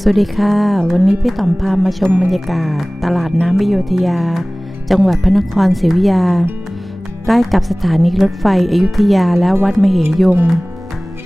สวัสดีค่ะ วันนี้พี่ต่อมพามาชมบรรยากาศ ตลาดน้ำอโยธยา จังหวัดพระนครศรีอยุธยา ใกล้กับสถานีรถไฟอยุธยาและวัดมเหยง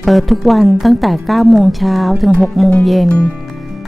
เปิดทุกวันตั้งแต่ 9 โมงเช้าถึง 6 โมงเย็น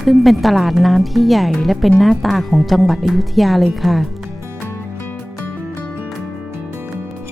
ซึ่งเป็นตลาดน้ำที่ใหญ่และเป็นหน้าตาของจังหวัดอยุธยาเลยค่ะ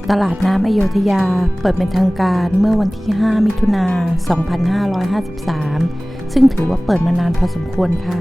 ตลาดน้ำอโยธยาเปิดเป็นทางการเมื่อวันที่ 5 มิถุนา2553 ซึ่งถือว่าเปิดมานานพอสมควรค่ะ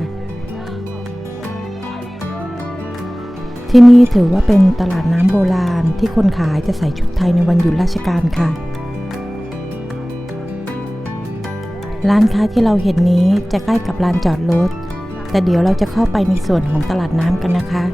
ที่นี่ถือว่าเป็นตลาดน้ำโบราณที่คนขายจะใส่ชุดไทยในวันหยุดราชการค่ะ ร้านค้าที่เราเห็นนี้จะใกล้กับลานจอดรถแต่เดี๋ยวเราจะเข้าไปในส่วนของตลาดน้ำกันนะคะ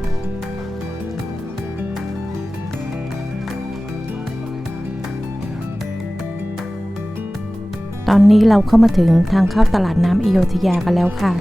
ตอนนี้เราเข้ามาถึงทางเข้าตลาดน้ำอโยธยากันแล้วค่ะ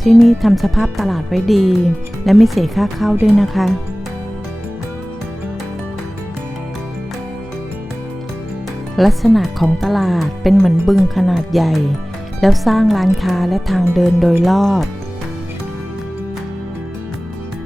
ที่นี่ทำสภาพตลาดไว้ดี และไม่เสียค่าเข้าด้วยนะคะลักษณะของตลาดเป็นเหมือนบึงขนาดใหญ่ แล้วสร้างร้านค้าและทางเดินโดยรอบ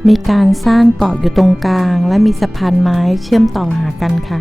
มีการสร้างเกาะอยู่ตรงกลาง และมีสะพานไม้เชื่อมต่อหากันค่ะ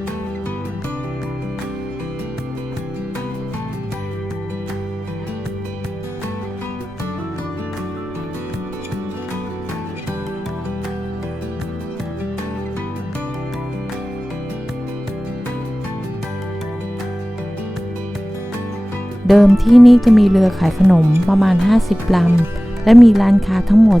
ดิมที่นี่จะมีเรือขายขนมประมาณ 50ลำ และมีร้านค้าทั้งหมด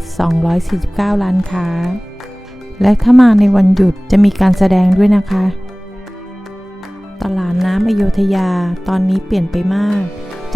249 ร้านค้า และถ้ามาในวันหยุดจะมีการแสดงด้วยนะคะ ตลาดน้ำอโยธยาตอนนี้เปลี่ยนไปมาก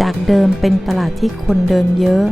จากเดิมเป็นตลาดที่คนเดินเยอะ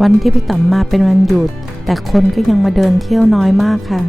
วันที่พี่ต่อมมาเป็นวันหยุด แต่คนก็ยังมาเดินเที่ยวน้อยมากค่ะ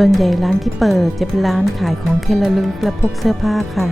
ส่วนใหญ่ร้านที่เปิดจะเป็นร้านขายของเคระลึกและพวกเสื้อผ้าค่ะ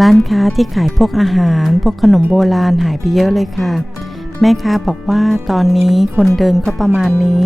ร้านค้าที่ขายพวกอาหาร พวกขนมโบราณหายไปเยอะเลยค่ะ แม่ค้าบอกว่าตอนนี้คนเดินก็ประมาณนี้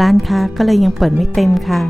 ร้านค้าก็เลยยังเปิดไม่เต็มค่ะ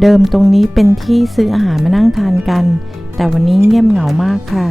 เดิมตรงนี้เป็นที่ซื้ออาหารมานั่งทานกัน แต่วันนี้เงียบเหงามากค่ะ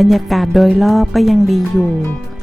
บรรยากาศโดยรอบก็ยังดีอยู่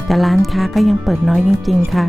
แต่ร้านค้าก็ยังเปิดน้อยจริง ๆ ค่ะ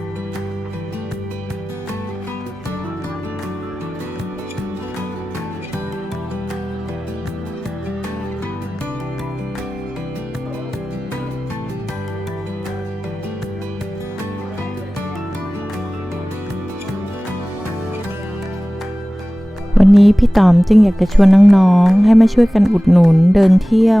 วันนี้พี่ต๋อมจึงอยากจะชวนน้องๆ ให้มาช่วยกันอุดหนุนเดินเที่ยว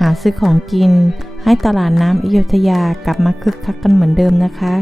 หาซื้อของกิน ให้ตลาดน้ำอยุธยากลับมาคึกคักกันเหมือนเดิมนะคะ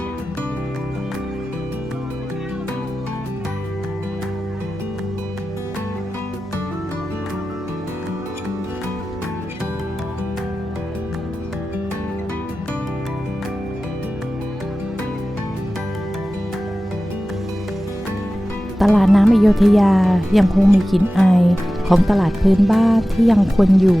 ตลาดน้ำอโยธยายังคงมีกลิ่นอายของตลาดพื้นบ้านที่ยังควรอยู่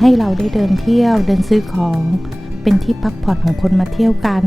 ให้เราได้เดินเที่ยวเดินซื้อของ เป็นที่พักผ่อนของคนมาเที่ยวกัน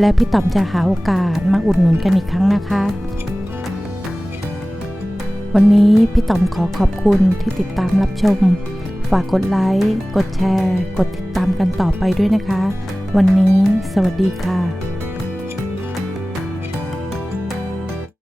และพี่ต่อมจะหาโอกาสมาอุดหนุนกันอีกครั้งนะคะ วันนี้พี่ต่อมขอขอบคุณที่ติดตามรับชม ฝากกดไลค์กดแชร์ กดติดตามกันต่อไปด้วยนะคะ วันนี้สวัสดีค่ะ